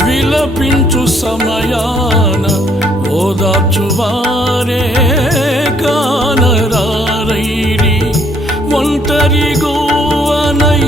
విలపించు సమయాన ఓదార్చువారే కానరారైరి ఒంటరి గోవనై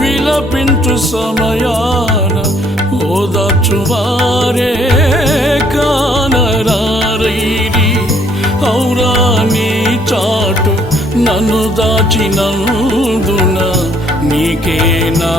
విలపించు సమయాన ఓదార్చువారే కానరారైరి ఔరా నీ చాటు నన్ను దాచినందున నీకేనా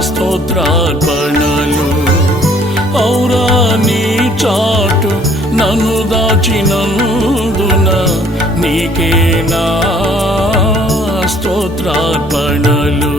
స్తోత్రార్పణలు. ఔరా నీ చాటు నన్ను దాచినందున నీకేనా స్తోత్రార్పణలు.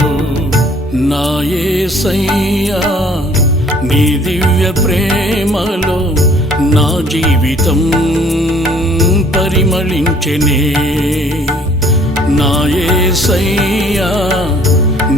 నాయే సయ్యా నీ దివ్య ప్రేమలో నా జీవితం పరిమళించనే. నాయే సయ్యా